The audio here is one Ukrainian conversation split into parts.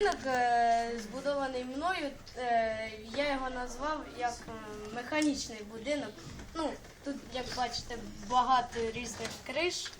Будинок е, збудований мною. е, Я його назвав як е, механічний будинок. Ну, тут, як бачите, багато різних криш.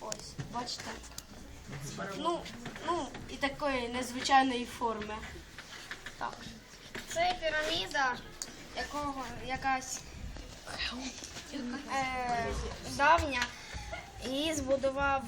Ось, бачите. Ну, ну і такої незвичайної форми. Так. Це піраміда, якого якась е, давня. Її збудував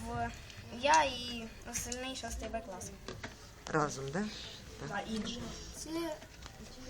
я і остальний шостий Б клас. Разом, да? Це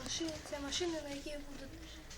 машини, це машини, на яких будуть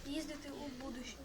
їздити у будущому.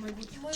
Майбутньому.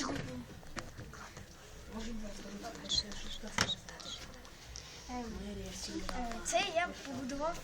Це я побудував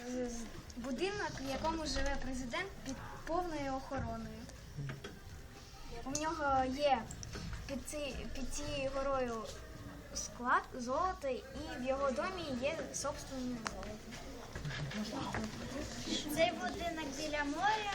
е, будинок, в якому живе президент під повною охороною. У нього є під, ці, під цією горою склад золото, і в його домі є собственне золото. Цей будинок біля моря.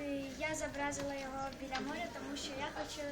е, Я зобразила його біля моря, тому що я хочу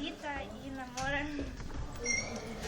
літа і на море.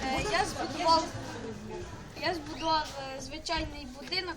Е, Я збудував, я збудував е, звичайний будинок,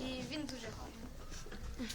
і він дуже гарний.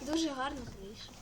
Дуже гарно вийшло.